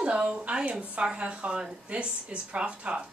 Hello, I am Farha Khan. This is Prof Talk.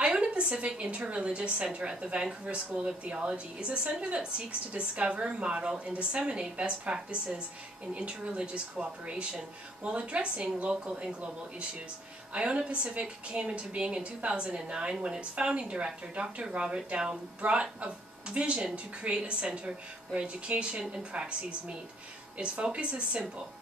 Iona Pacific Interreligious Center at the Vancouver School of Theology is a center that seeks to discover, model, and disseminate best practices in interreligious cooperation while addressing local and global issues. Iona Pacific came into being in 2009 when its founding director, Dr. Robert Daum, brought a vision to create a center where education and praxis meet. Its focus is simple,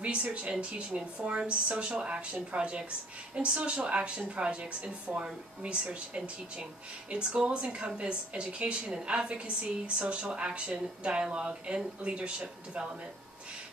Research and teaching informs social action projects, and social action projects inform research and teaching. Its goals encompass education and advocacy, social action, dialogue, and leadership development.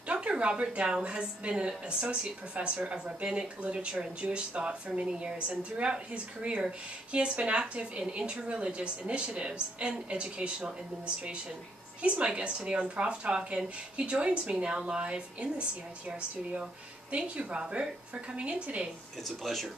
Dr. Robert Daum has been an associate professor of rabbinic literature and Jewish thought for many years, and throughout his career, he has been active in interreligious initiatives and educational administration. He's my guest today on Prof Talk, and he joins me now live in the CITR studio. Thank you, Robert, for coming in today. It's a pleasure.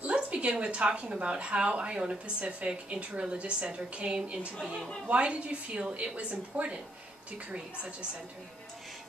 Let's begin with talking about how Iona Pacific Interreligious Center came into being. Why did you feel it was important to create such a center?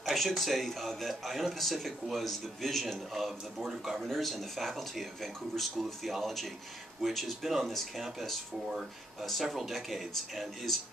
I should say uh, that Iona Pacific was the vision of the Board of Governors and the faculty of Vancouver School of Theology, which has been on this campus for uh, several decades and is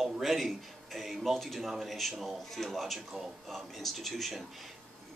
already a multi-denominational theological um, institution.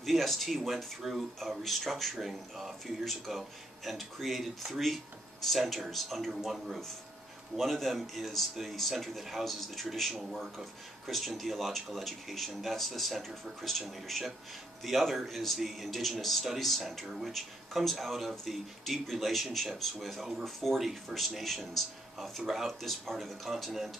VST went through a restructuring uh, a few years ago and created three centers under one roof. One of them is the center that houses the traditional work of Christian theological education. That's the Center for Christian Leadership. The other is the Indigenous Studies Center, which comes out of the deep relationships with over 40 First Nations uh, throughout this part of the continent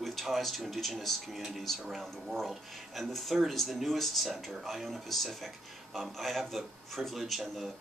with ties to indigenous communities around the world. And the third is the newest center, Iona Pacific. Um, I have the privilege and the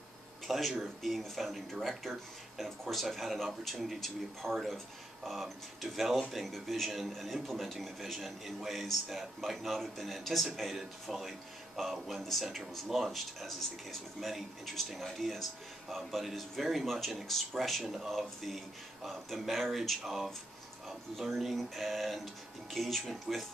pleasure of being the founding director, and of course I've had an opportunity to be a part of um, developing the vision and implementing the vision in ways that might not have been anticipated fully uh, when the center was launched, as is the case with many interesting ideas. Uh, but it is very much an expression of the, uh, the marriage of uh, learning and engagement with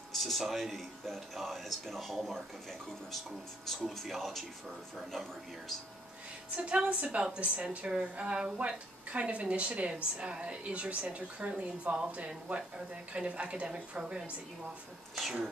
society that uh, has been a hallmark of Vancouver School of, School of Theology for, for a number of years. So tell us about the center. Uh, what kind of initiatives uh, is your center currently involved in? What are the kind of academic programs that you offer? Sure.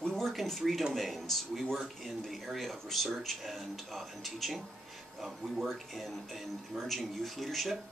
We work in three domains. We work in the area of research and, uh, and teaching. Uh, we work in, in emerging youth leadership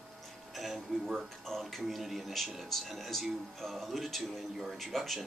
and we work on community initiatives. And as you uh, alluded to in your introduction,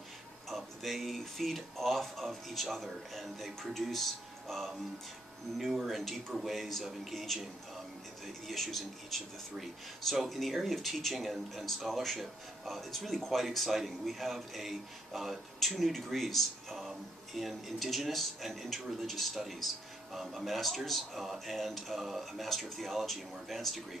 uh, they feed off of each other and they produce um, newer and deeper ways of engaging um, the, the, issues in each of the three. So in the area of teaching and, and scholarship, uh, it's really quite exciting. We have a uh, two new degrees um, in Indigenous and Interreligious Studies. Um, a master's uh, and uh, a Master of Theology, a more advanced degree,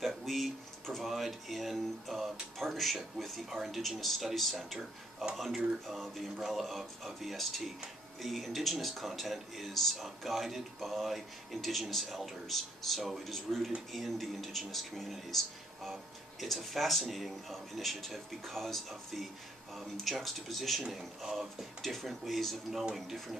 that we provide in uh, partnership with the, our Indigenous Studies Center uh, under the umbrella of, of VST. The indigenous content is uh, guided by indigenous elders, so it is rooted in the indigenous communities. Uh, it's a fascinating um, initiative because of the um, juxtapositioning of different ways of knowing, different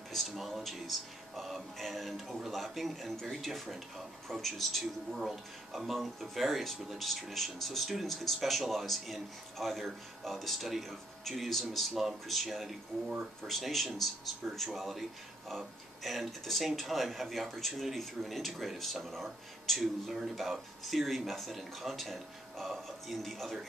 epistemologies, um, and overlapping and very different um, approaches to the world among the various religious traditions. So students could specialize in either uh, the study of Judaism, Islam, Christianity, or First Nations spirituality, uh, and at the same time have the opportunity through an integrative seminar to learn about theory, method, and content uh, in the other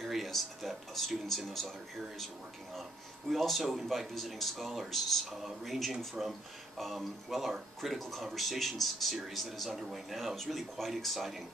areas that uh, students in those other areas are working on. We also invite visiting scholars, uh, ranging from, um, well, our Critical Conversations series that is underway now is really quite exciting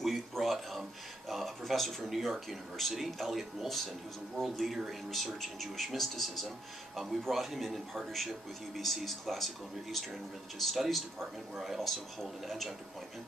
we brought um, uh, a professor from New York University, Elliot Wolfson, who's a world leader in research in Jewish mysticism. Um, we brought him in in partnership with UBC's Classical and Eastern Religious Studies Department, where I also hold an adjunct appointment.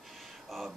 Um,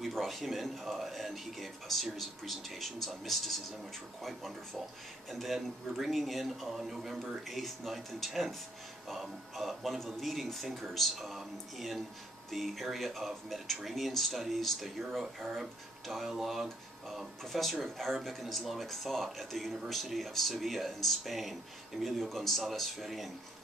we brought him in, uh, and he gave a series of presentations on mysticism, which were quite wonderful. And then we're bringing in on November 8th, 9th, and 10th um, uh, one of the leading thinkers um, in the area of Mediterranean studies, the Euro-Arab dialogue, um, professor of Arabic and Islamic thought at the University of Sevilla in Spain, Emilio Gonzalez Ferrin,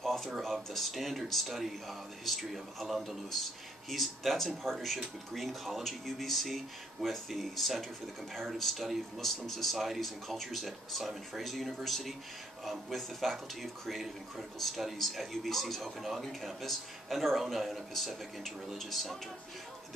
author of the standard study, uh, The History of Al-Andalus. He's, that's in partnership with Green College at UBC, with the Center for the Comparative Study of Muslim Societies and Cultures at Simon Fraser University, um, with the Faculty of Creative and Critical Studies at UBC's Okanagan campus, and our own Iona Pacific Interreligious Center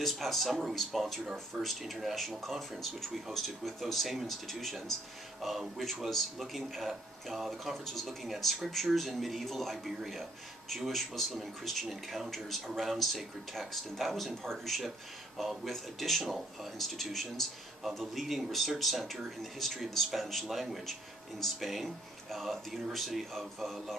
this past summer we sponsored our first international conference, which we hosted with those same institutions, uh, which was looking at, uh, the conference was looking at scriptures in medieval Iberia, Jewish, Muslim, and Christian encounters around sacred text. And that was in partnership uh, with additional uh, institutions, uh, the leading research center in the history of the Spanish language in Spain, uh, the University of La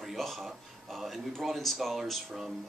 Rioja, and we brought in scholars from,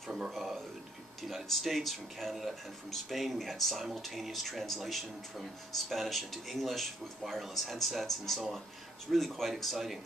from the United States, from Canada, and from Spain. We had simultaneous translation from Spanish into English with wireless headsets and so on. It was really quite exciting.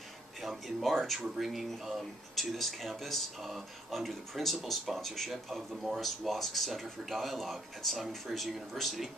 Um, in March, we're bringing um, to this campus, uh, under the principal sponsorship of the Morris Wosk Center for Dialogue at Simon Fraser University,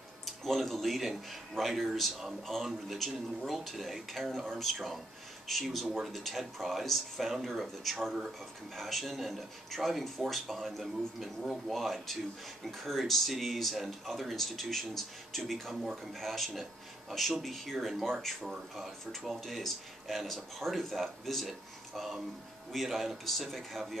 one of the leading writers um, on religion in the world today, Karen Armstrong. She was awarded the TED Prize, founder of the Charter of Compassion, and a driving force behind the movement worldwide to encourage cities and other institutions to become more compassionate. Uh, she'll be here in March for, uh, for 12 days, and as a part of that visit, um, we at Iona Pacific have the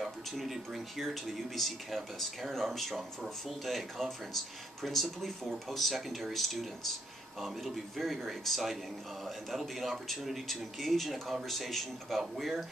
opportunity to bring here to the UBC campus Karen Armstrong for a full day conference, principally for post-secondary students. Um, it'll be very, very exciting, uh, and that'll be an opportunity to engage in a conversation about where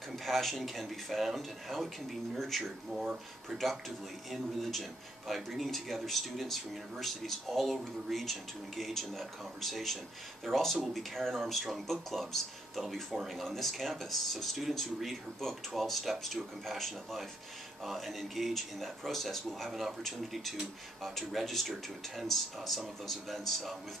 compassion can be found and how it can be nurtured more productively in religion by bringing together students from universities all over the region to engage in that conversation. There also will be Karen Armstrong book clubs that'll be forming on this campus. So students who read her book, 12 Steps to a Compassionate Life, uh, and engage in that process will have an opportunity to, uh, to register to attend uh, some of those events uh, with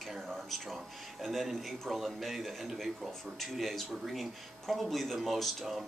Karen Armstrong. And then in April and May, the end of April, for two days, we're bringing probably the most um,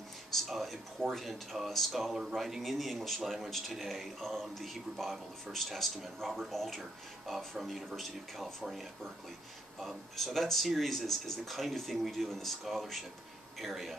uh, important scholar writing in the English language today on the Hebrew Bible, the First Testament, Robert Alter from the University of California at Berkeley. Um, so that series is, is the kind of thing we do in the scholarship area.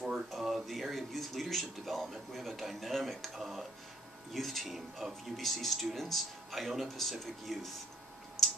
For uh, the area of youth leadership development, we have a dynamic uh, youth team of UBC students, Iona Pacific Youth.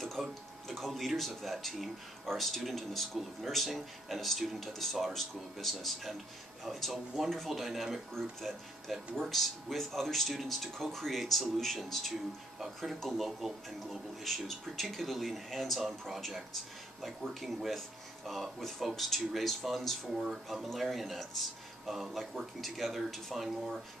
The co the co-leaders of that team are a student in the School of Nursing and a student at the Sauder School of Business. And uh, it's a wonderful dynamic group that, that works with other students to co-create solutions to uh, critical local and global issues, particularly in hands-on projects like working with, uh, with folks to raise funds for uh, malaria nets, uh, like working together to find more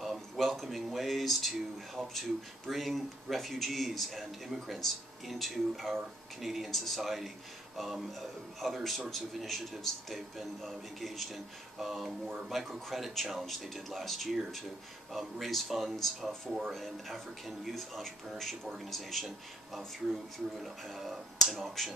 um, welcoming ways to help to bring refugees and immigrants into our Canadian society. Um, uh, other sorts of initiatives that they've been um, engaged in um, were microcredit challenge they did last year to um, raise funds uh, for an African youth entrepreneurship organization uh, through through an, uh, an auction.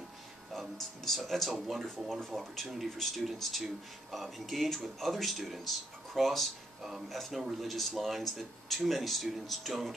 Um, so that's a wonderful, wonderful opportunity for students to um, engage with other students across um, ethno-religious lines that too many students don't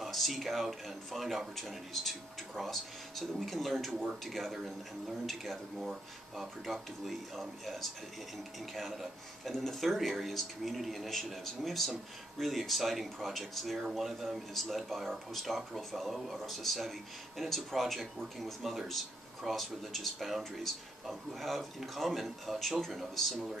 uh, seek out and find opportunities to, to cross so that we can learn to work together and, and learn together more uh, productively um, as, in, in Canada. And then the third area is community initiatives. And we have some really exciting projects there. One of them is led by our postdoctoral fellow, Rosa Sevi, and it's a project working with mothers across religious boundaries um, who have in common uh, children of a similar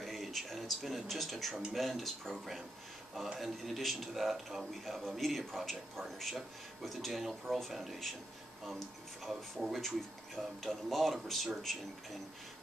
age. And it's been a, just a tremendous program. Uh, and in addition to that, uh, we have a media project partnership with the Daniel Pearl Foundation, um, uh, for which we've um, done a lot of research in, in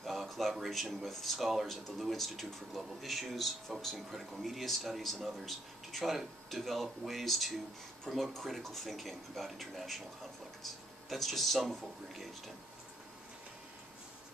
uh, collaboration with scholars at the Liu Institute for Global Issues, folks in critical media studies and others, to try to develop ways to promote critical thinking about international conflicts. That's just some of what we're engaged in.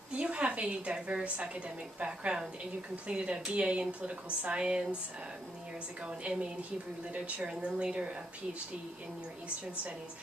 You have a diverse academic background. and You completed a BA in political science uh, many years ago, an MA in Hebrew literature, and then later a PhD in your Eastern studies.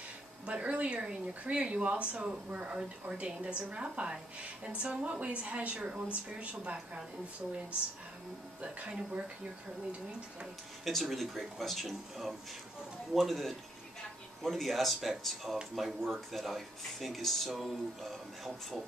But earlier in your career, you also were ordained as a rabbi. And so, in what ways has your own spiritual background influenced um, the kind of work you're currently doing today? It's a really great question. Um, one of the one of the aspects of my work that I think is so um, helpful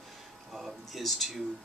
um, is to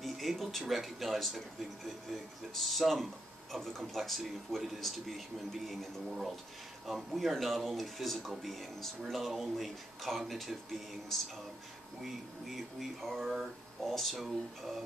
be able to recognize the, the, the, the, some of the complexity of what it is to be a human being in the world. Um, we are not only physical beings, we're not only cognitive beings, um, we, we, we are also uh,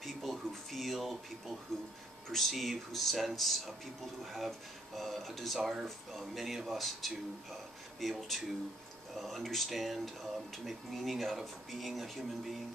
people who feel, people who perceive, who sense, uh, people who have uh, a desire, uh, many of us, to uh, be able to uh, understand, um, to make meaning out of being a human being,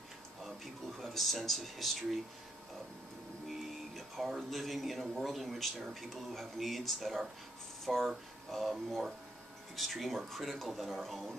people who have a sense of history. Um, we are living in a world in which there are people who have needs that are far more extreme or critical than our own.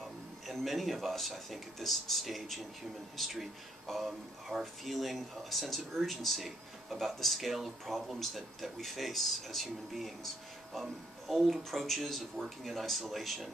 Um, and many of us, I think, at this stage in human history, um, are feeling a sense of urgency about the scale of problems that, that we face as human beings. Um, old approaches of working in isolation,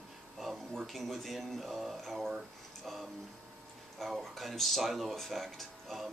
um, working within uh, our, um, our kind of silo effect, um,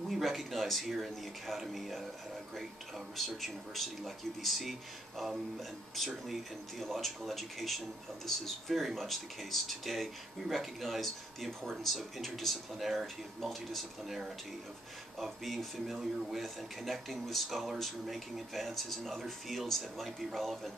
we recognize here in the Academy at a, at a great uh, research university like UBC, um, and certainly in theological education, uh, this is very much the case today. We recognize the importance of interdisciplinarity, of multidisciplinarity, of, of being familiar with and connecting with scholars who are making advances in other fields that might be relevant.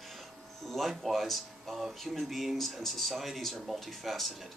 Likewise, uh, human beings and societies are multifaceted,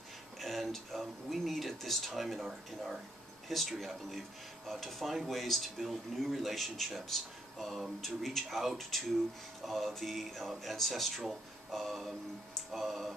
and um, we need at this time in our, in our history, I believe, uh, to find ways to build new relationships, um, to reach out to uh, the uh, ancestral um, uh,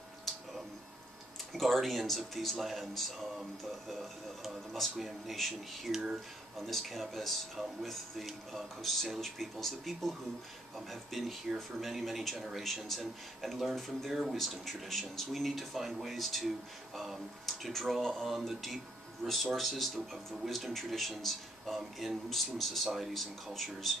um, guardians of these lands, um, the, the, the, uh, the Musqueam Nation here on this campus um, with the uh, Coast Salish peoples, the people who um, have been here for many, many generations and, and learn from their wisdom traditions. We need to find ways to, um, to draw on the deep resources of the wisdom traditions um, in Muslim societies and cultures,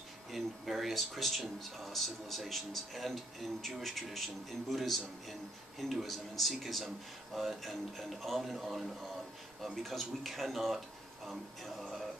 in various Christian uh, civilizations, and in Jewish tradition, in Buddhism, in Hinduism, in Sikhism, uh, and, and on and on and on, um, because we cannot um, uh,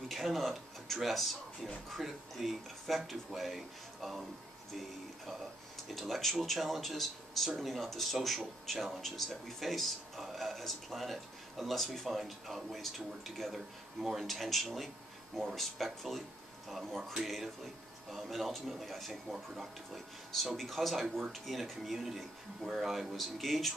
we cannot address in a critically effective way um, the uh, intellectual challenges, certainly not the social challenges that we face uh, as a planet unless we find uh, ways to work together more intentionally, more respectfully, uh, more creatively, um, and ultimately, I think, more productively. So because I worked in a community where I was engaged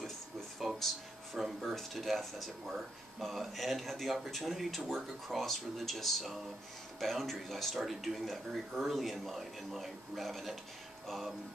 with, with folks from birth to death, as it were, uh, and had the opportunity to work across religious uh, boundaries, I started doing that very early in my, in my rabbinate. Um,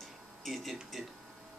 it, it, it,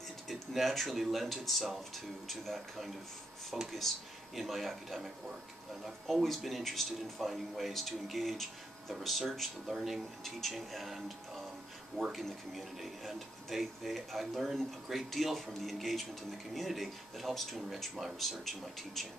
it, it naturally lent itself to, to that kind of focus in my academic work. And I've always been interested in finding ways to engage the research, the learning and teaching, and um, work in the community. And they, they, I learn a great deal from the engagement in the community that helps to enrich my research and my teaching.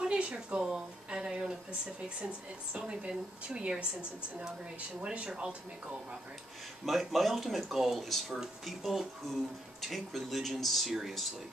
What is your goal at Iona Pacific since it's only been two years since its inauguration? What is your ultimate goal, Robert? My, my ultimate goal is for people who take religion seriously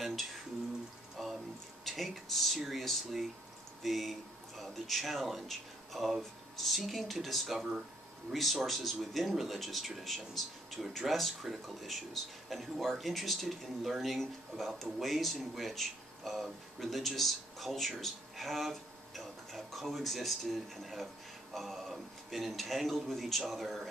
and who um, take seriously the, uh, the challenge of seeking to discover resources within religious traditions to address critical issues and who are interested in learning about the ways in which uh, religious cultures have, uh, have coexisted and have um, been entangled with each other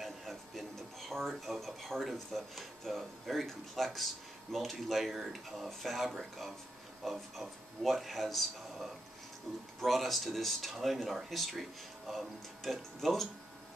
and have been the part of, a part of the, the very complex, multi-layered uh, fabric of of, of what has uh, brought us to this time in our history, um, that those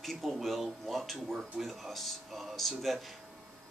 people will want to work with us uh, so that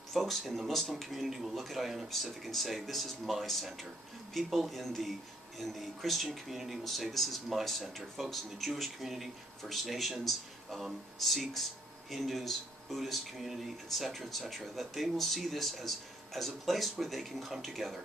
folks in the Muslim community will look at Iona Pacific and say, this is my center. People in the in the Christian community will say, this is my center. Folks in the Jewish community, First Nations, um, Sikhs, Hindus, Buddhist community, etc., etc., that they will see this as, as a place where they can come together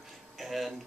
and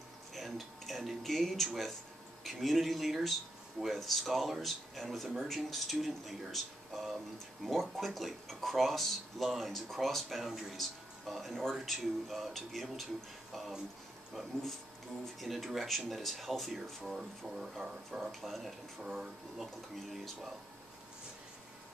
and, and engage with community leaders, with scholars, and with emerging student leaders um, more quickly across lines, across boundaries, uh, in order to, uh, to be able to um, uh, move, move in a direction that is healthier for, for, our, for our planet and for our local community as well.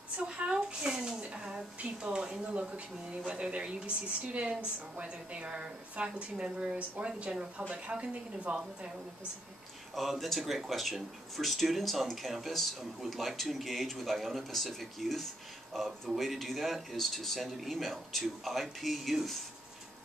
So how can uh, people in the local community, whether they're UBC students or whether they are faculty members or the general public, how can they get involved with Iona Pacific? Uh, that's a great question. For students on the campus um, who would like to engage with Iona Pacific Youth, uh, the way to do that is to send an email to ipyouth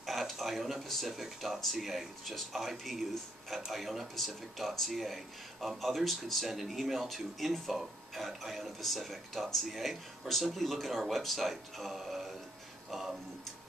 at ionapacific.ca. It's just ipyouth at ionapacific.ca. Um, others could send an email to info at ionapacific.ca or simply look at our website, uh, um,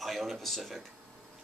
ionapacific,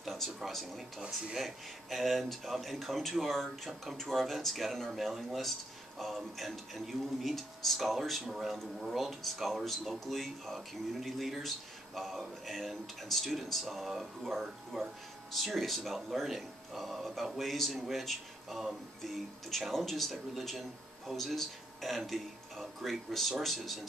not surprisingly, .ca, and um, and come to our come to our events, get on our mailing list, um, and and you will meet scholars from around the world, scholars locally, uh, community leaders, uh, and and students uh, who are who are serious about learning uh, about ways in which um, the the challenges that religion poses and the uh, great resources and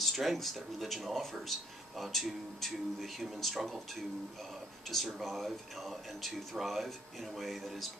strengths that religion offers to to the human struggle to to survive and to thrive in a way that is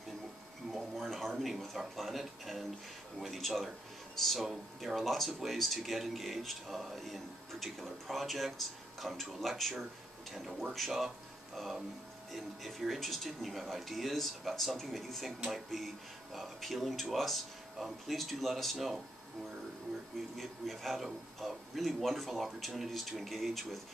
more, more in harmony with our planet and with each other. So there are lots of ways to get engaged uh, in particular projects, come to a lecture, attend a workshop. Um, and if you're interested and you have ideas about something that you think might be uh, appealing to us, um, please do let us know. We're, we're, we, we have had a, a really wonderful opportunities to engage with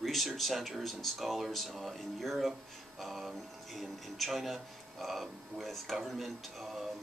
research centers and scholars uh, in Europe, um, in, in China, uh, with government um,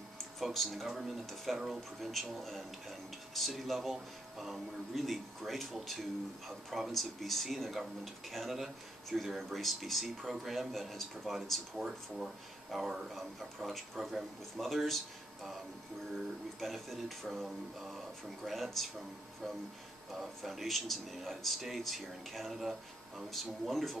folks in the government at the federal, provincial, and, and city level. Um, we're really grateful to uh, the province of BC and the government of Canada through their Embrace BC program that has provided support for our, um, our project program with mothers. Um, we're, we've benefited from, uh, from grants from, from uh, foundations in the United States, here in Canada. Um, we have some wonderful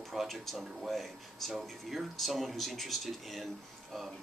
projects underway. So if you're someone who's interested in um,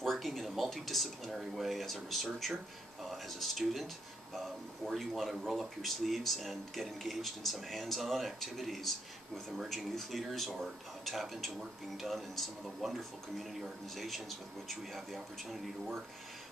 working in a multidisciplinary way as a researcher, uh, as a student, um, or you want to roll up your sleeves and get engaged in some hands-on activities with emerging youth leaders or uh, tap into work being done in some of the wonderful community organizations with which we have the opportunity to work,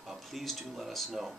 uh, please do let us know.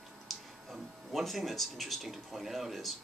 Um, one thing that's interesting to point out is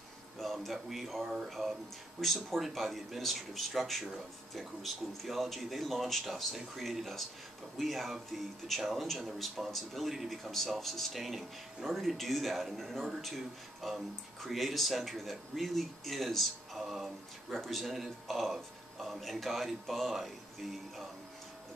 um, that we are um, we're supported by the administrative structure of Vancouver School of Theology. They launched us, they created us, but we have the, the challenge and the responsibility to become self-sustaining. In order to do that, and in order to um, create a center that really is um, representative of um, and guided by the um,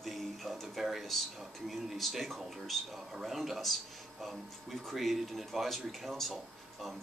the, uh, the various uh, community stakeholders uh, around us, we've created an advisory council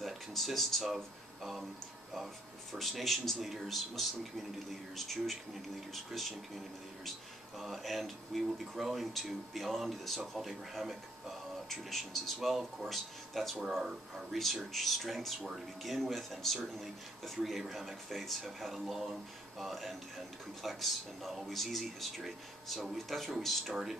that consists of um, uh, First Nations leaders, Muslim community leaders, Jewish community leaders, Christian community leaders, uh, and we will be growing to beyond the so-called Abrahamic uh, traditions as well, of course. That's where our, our research strengths were to begin with, and certainly the three Abrahamic faiths have had a long uh, and, and complex and not always easy history. So we, that's where we started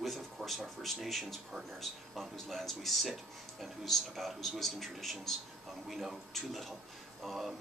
with, of course, our First Nations partners on whose lands we sit and whose, about whose wisdom traditions um, we know too little. Um,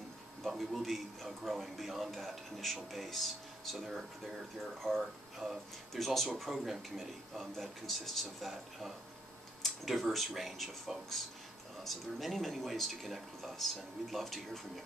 but we will be uh, growing beyond that initial base. So there, there, there are, uh, there's also a program committee um, that consists of that uh, diverse range of folks. Uh, so there are many, many ways to connect with us, and we'd love to hear from you.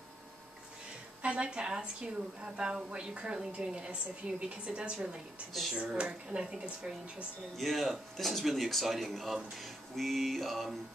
I'd like to ask you about what you're currently doing at SFU because it does relate to this sure. work, and I think it's very interesting. Yeah, this is really exciting. Um, we um,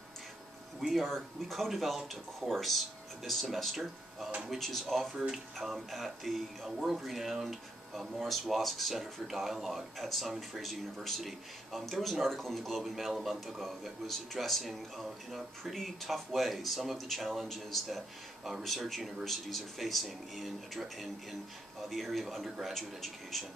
we are we co-developed a course this semester, um, which is offered um, at the uh, world-renowned uh, Morris Wosk Center for Dialogue at Simon Fraser University. Um, there was an article in the Globe and Mail a month ago that was addressing uh, in a pretty tough way some of the challenges that uh, research universities are facing in, in, in uh, the area of undergraduate education.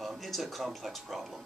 Um, it's a complex problem.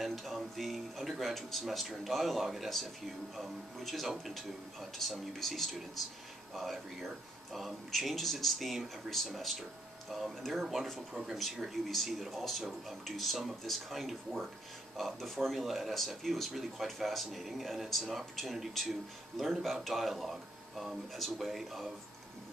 And um, the undergraduate semester in dialogue at SFU, um, which is open to, uh, to some UBC students, uh, every year, um, changes its theme every semester. Um, and there are wonderful programs here at UBC that also um, do some of this kind of work. Uh, the formula at SFU is really quite fascinating, and it's an opportunity to learn about dialogue um, as a way of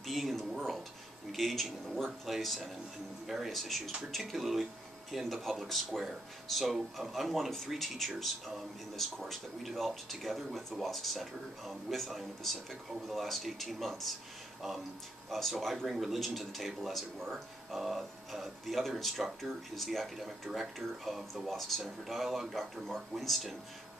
being in the world, engaging in the workplace and in, in various issues, particularly in the public square. So um, I'm one of three teachers um, in this course that we developed together with the Wosk Center, um, with Iona Pacific, over the last 18 months. Um, uh, so I bring religion to the table, as it were. Uh, uh, the other instructor is the academic director of the Wosk Center for Dialogue, Dr. Mark Winston,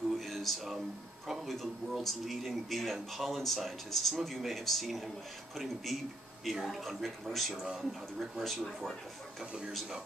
who is um, probably the world's leading bee and pollen scientist. Some of you may have seen him putting a bee beard on Rick Mercer on uh, the Rick Mercer report a couple of years ago.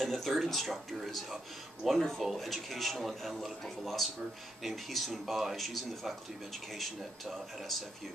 And the third instructor is a wonderful educational and analytical philosopher named Hee-Soon Bai. She's in the Faculty of Education at, uh, at SFU.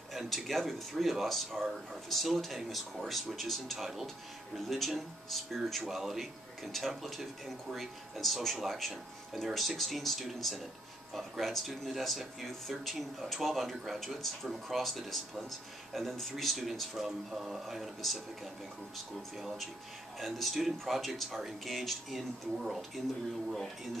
And together, the three of us are, are facilitating this course, which is entitled Religion, Spirituality, Contemplative Inquiry, and Social Action. And there are 16 students in it uh, grad student at SFU, 13, uh, 12 undergraduates from across the disciplines, and then three students from uh, Iona Pacific and Vancouver School of Theology. And the student projects are engaged in the world, in the real world, in the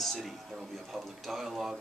city. There will be a public dialogue,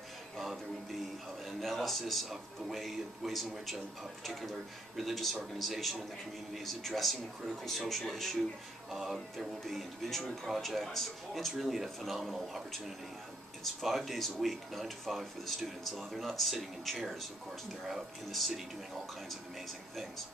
there will be an analysis of the way, ways in which a, a, particular religious organization in the community is addressing a critical social issue. Uh, there will be individual projects. It's really a phenomenal opportunity it's five days a week, nine to five for the students, although they're not sitting in chairs, of course, they're out in the city doing all kinds of amazing things.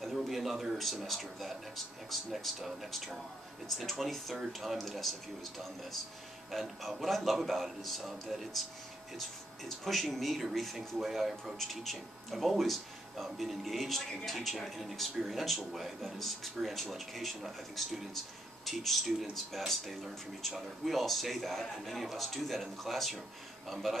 And there will be another semester of that next next next uh, next term. It's the 23rd time that SFU has done this, and uh, what I love about it is uh, that it's it's it's pushing me to rethink the way I approach teaching. I've always um, been engaged in teaching in an experiential way, that is experiential education. I think students teach students best, they learn from each other. We all say that, and many of us do that in the classroom. Um, but I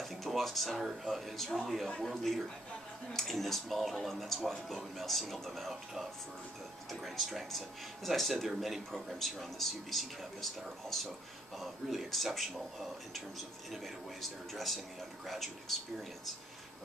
think the Wosk Center uh, is really a world leader in this model, and that's why the Globe and Mail singled them out uh, for the, the, great strengths. And as I said, there are many programs here on this UBC campus that are also uh, really exceptional uh, in terms of innovative ways they're addressing the undergraduate experience.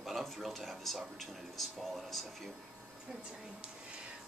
But I'm thrilled to have this opportunity this fall at SFU. That's right.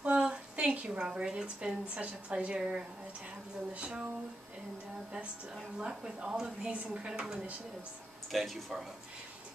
Well, thank you, Robert. It's been such a pleasure uh, to have you on the show, and uh, best of luck with all of these incredible initiatives. Thank you, Farha.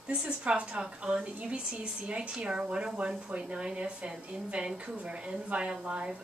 This is Prof Talk on UBC CITR 101.9 FM in Vancouver and via live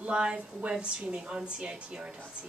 live web streaming on CITR.ca.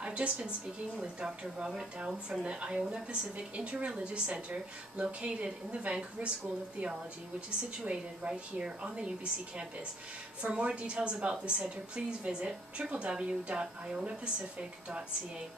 I've just been speaking with Dr. Robert Daum from the Iona Pacific Interreligious Center located in the Vancouver School of Theology, which is situated right here on the UBC campus. For more details about the center, please visit www.ionapacific.ca.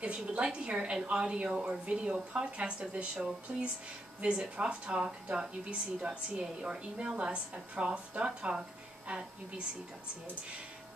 If you would like to hear an audio or video podcast of this show, please visit proftalk.ubc.ca or email us at prof.talk at ubc.ca.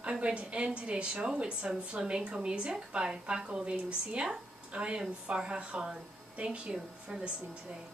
I'm going to end today's show with some flamenco music by Paco de Lucia. I am Farha Khan. Thank you for listening today.